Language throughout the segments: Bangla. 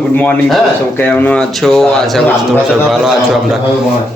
গুড মর্নিং সব কেমন আছো? আশা করছি তোমরা সব ভালো আছো। আমরা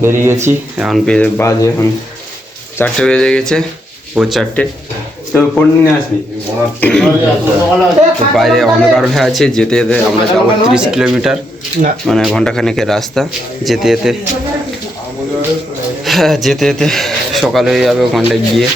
বেরিয়ে গেছি এখন বেজে বাজে এখন চারটে বেজে গেছে ও চারটে। তো কোন দিনে আসবি? তো বাইরে অন্ধকার হয়ে আছে যেতে যেতে আমরা যাব তিরিশ কিলোমিটার। মানে ঘন্টাখানেকের রাস্তা যেতে যেতে। হ্যাঁ যেতে যেতে সকাল হয়ে যাবে ওখানটায় গিয়ে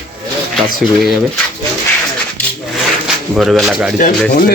কাজ শুরু হয়ে যাবে। ভোরবেলা গাড়ি চলে এসছে।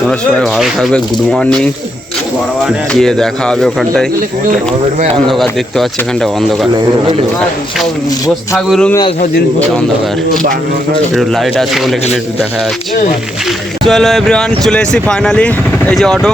তোমরা সবাই ভালো থাকবে। গুড মর্নিং গিয়ে দেখা হবে ওখানটায়। অন্ধকার দেখতে পাচ্ছি এখানটা অন্ধকার। অন্ধকার বসে থাকবে রুমে অন্ধকার। একটু লাইট আছে বলে এখানে একটু দেখা যাচ্ছে। চলো এভরিওয়ান চলে এসেছি ফাইনালি এই যে অটো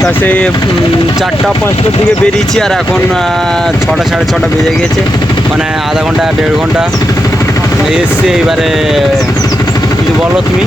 তা সেই চারটা পাঁচটার দিকে বেরিয়েছি আর এখন ছটা সাড়ে ছটা বেজে গেছে। মানে আধা ঘণ্টা দেড় ঘণ্টা। এসছে এবারে কিছু বলো তুমি।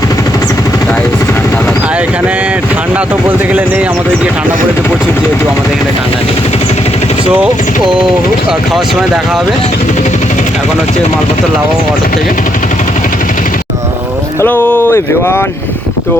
আর এখানে ঠান্ডা তো বলতে গেলে নেই আমাদের যে ঠান্ডা পড়েছে প্রচুর যেহেতু আমাদের এখানে ঠান্ডা নেই। সো ও খাওয়ার সময় দেখা হবে। এখন হচ্ছে মালপত্র লাগাবো অটো থেকে। হ্যালো এভরিওয়ান তো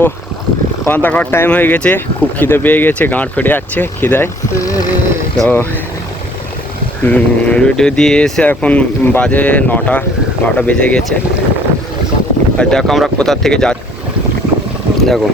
পান্তা খাওয়ার টাইম হয়ে গেছে। খুব খিদে পেয়ে গেছে গাঁট ফেটে যাচ্ছে খিদায়। তো রেডিও দিয়ে এসে এখন বাজে নটা নটা বেজে গেছে। আর দেখো আমরা কোথা থেকে যা দেখো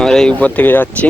আমরা এই উপর থেকে যাচ্ছি।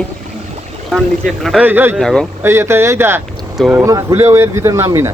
এই এই দেখো। এই এতে এই দেখ। তো ভুলেও এর ভিতরে নামবি না।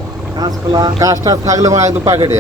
কাজ টাজ থাকলে মানে একদম পাকেটে।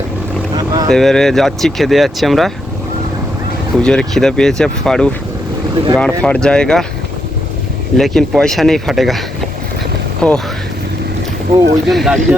এবারে যাচ্ছি খেতে যাচ্ছি আমরা। খুব জোরে খিদে পেয়েছে ফাড়ু গাঁড় জায়গা। লেকিন পয়সা নেই ফাটেগা। ও ও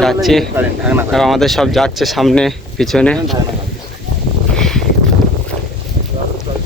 যাচ্ছি। আর আমাদের সব যাচ্ছে সামনে পিছনে।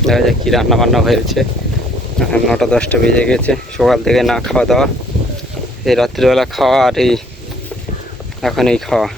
দেখা যাক কী রান্না বান্না হয়েছে। এখন নটা দশটা বেজে গেছে সকাল থেকে না খাওয়া দাওয়া। এই রাত্রিবেলা খাওয়া আর এই এখন এই খাওয়া।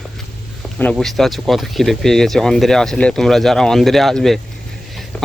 মানে বুঝতে পারছ কত খিদে পেয়ে গেছে। অন্ধ্রে আসলে তোমরা যারা অন্ধ্রে আসবে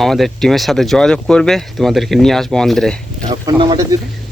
আমাদের টিমের সাথে যোগাযোগ করবে তোমাদেরকে নিয়ে আসব অন্ধ্রে ফোন নাম্বারটা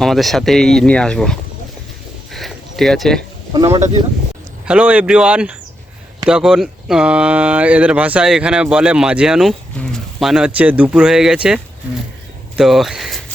আমাদের সাথেই নিয়ে আসব। ঠিক আছে? ফোন নাম্বারটা দিয়ে হ্যালো এভরিওয়ান তো এখন এদের ভাষায় এখানে বলে মাঝিয়ানু। মানে হচ্ছে দুপুর হয়ে গেছে। তো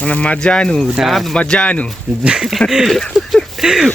মানে মজানু দাঁত মজানু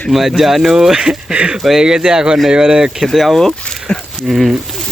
মাঝানু হয়ে গেছে এখন এবারে খেতে যাব।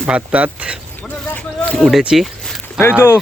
ভাত টাত উঠেছি। এই তো।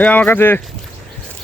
এই আমার কাছে।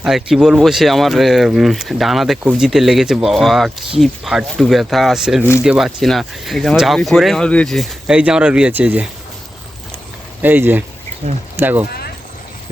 আর কি বলব সে আমার ডানাতে কবজিতে লেগেছে। বাবা কি ফাট্টু ব্যথা আসে রুইতে পারছি না। এই যে করে। এই যে আমার রয়েছে এই যে এই যে। এই যে। হুম। দেখো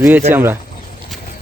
রুয়েছি আমরা।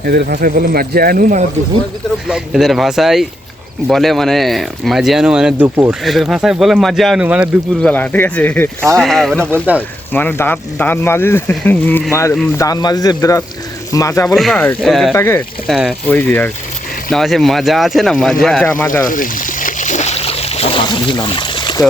এদের ভাষায় বলে মজানু মানে দুপুর। এদের ভাষায় বলে মানে মাঝিয়ানু মানে দুপুর। এদের ভাষায় বলে মজানু মানে দুপুর বেলা ঠিক আছে? হ্যাঁ হ্যাঁ মানে দাঁত দাঁত মাঝে দাঁত মাঝে যে বিরাট মাজা বলে না কলকাতাকে? হ্যাঁ। ওই যে আর। না সে মাজা আছে না মাজা? মাজা মাজা। তো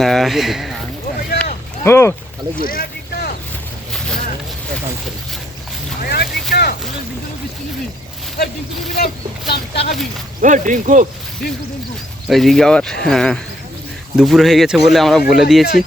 হ্যাঁ? থেকে হয় হ্যাঁ, ওইদিকে আবার হ্যাঁ দুপুর হয়ে গেছে বলে আমরা বলে দিয়েছি।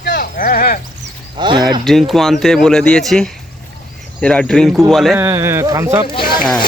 হ্যাঁ, ড্রিঙ্কু আনতে বলে দিয়েছি। এরা ড্রিঙ্কু বলে। আপ হ্যাঁ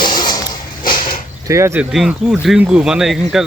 ঠিক আছে ড্রিঙ্কু ড্রিঙ্কু মানে এখানকার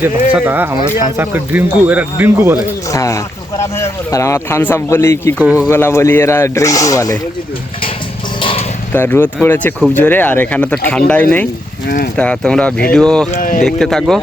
যে ভাষাটা আমাদের থামস আপকে ড্রিঙ্কু এরা ড্রিঙ্কু বলে। হ্যাঁ আর আমরা থামস আপ বলি কি কোকো কোলা বলি এরা ড্রিঙ্কু বলে। তা রোদ পড়েছে খুব জোরে, আর এখানে তো ঠান্ডাই নেই। তা তোমরা ভিডিও দেখতে থাকো।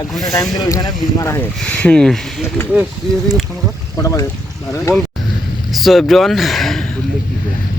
হুম।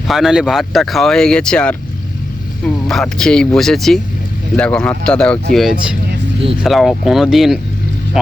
ফাইনালি ভাতটা খাওয়া হয়ে গেছে, আর ভাত খেয়েই বসেছি। দেখো, হাতটা দেখো কি হয়েছে। তাহলে কোনো দিন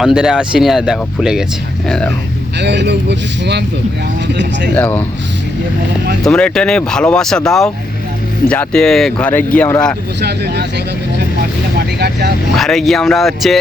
অন্ধেরে আসিনি, আর দেখো, ফুলে গেছে। এই দেখো। দেখো। তোমরা এটা নিয়ে ভালোবাসা দাও। যাতে ঘরে গিয়ে আমরা, ঘরে গিয়ে আমরা হচ্ছে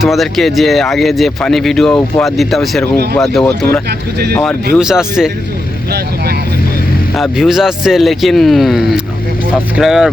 তোমাদেরকে যে আগে যে ফানি ভিডিও উপহার দিতাম, সেরকম উপহার দেবো। তোমরা, আমার ভিউজ আসছে। ভিউজ আসছে, লেকিন সাবস্ক্রাইবার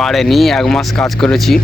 বাড়েনি। এক মাস কাজ করেছি।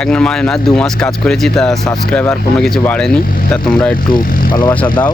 এক মাস না, দু মাস কাজ করেছি, তা সাবস্ক্রাইবার কোনো কিছু বাড়েনি। তা তোমরা একটু ভালোবাসা দাও।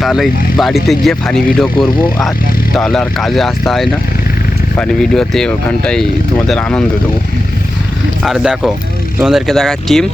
তাহলে বাড়িতে গিয়ে ফানি ভিডিও করব। আর তাহলে আর কাজে আসতে হয় না। ফানি ভিডিওতে ওখানটাই তোমাদের আনন্দ দেবো। আর দেখো, তোমাদেরকে দেখা টিম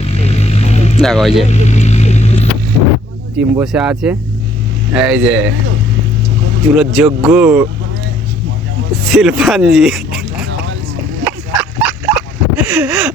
দেখো এই যে টিম বসে আছে। এই যে, পুরো যোগ্য শিল্পাঞ্জি।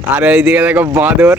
আর এইদিকে দেখো বাঁদর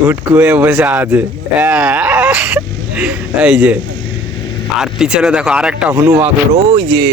উটকু হয়ে বসে আছে। আহ! এই যে। আর পিছনে দেখো আর একটা হনু বাঁদর ওই যে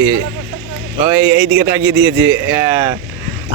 ওই এইদিকে তাকিয়ে দিয়েছে!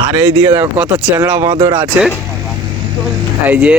আর এইদিকে দেখো কত চ্যাংড়া বাঁদর আছে। এই যে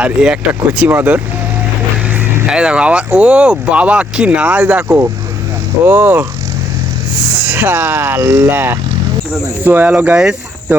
আর এ একটা কচি বাঁদর। এই দেখো আবার ও বাবা কি নাচ দেখো। ও তো হ্যালো গাইস তো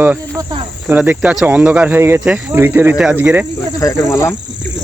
তোমরা দেখতে পাচ্ছ অন্ধকার হয়ে গেছে রুইতে রুইতে আজকেরে। ছয় একর মারলাম।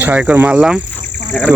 ছয় একর মারলাম। তো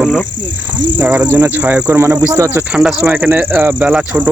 এগারোর জন্য ছয় একর মানে বুঝতে পারছ, ঠান্ডার সময় এখানে বেলা ছোট।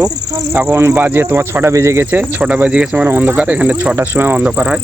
এখন বাজে তোমার ছটা বেজে গেছে, ছটা বেজে গেছে মানে অন্ধকার, এখানে ছটার সময় অন্ধকার হয়।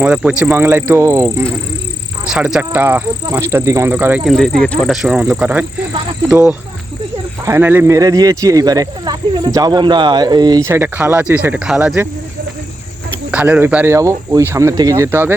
আমাদের পশ্চিমবাংলায় তো সাড়ে চারটা, পাঁচটার দিকে অন্ধকার হয়, কিন্তু এদিকে ছটার সময় অন্ধকার হয়। তো ফাইনালি মেরে দিয়েছি এইবারে। যাব আমরা, এই সাইডে খাল আছে, এই সাইডে খাল আছে। খালের ওই পারে যাব, ওই সামনে থেকে যেতে হবে।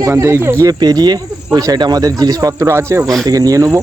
ওখান থেকে গিয়ে পেরিয়ে ওই সাইডে আমাদের জিনিসপত্র আছে, ওখান থেকে নিয়ে নেব।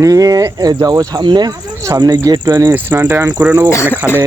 নিয়ে যাব সামনে। সামনে গিয়ে একটুখানি স্নান টান করে নেব। ওখানে খালে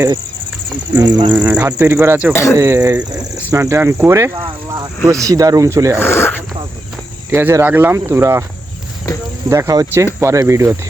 ঘাট তৈরি করা আছে। ওখানে স্নান টান করে পুরো সিধা রুম চলে যাব। ঠিক আছে, রাখলাম। তোমরা দেখা হচ্ছে পরের ভিডিওতে।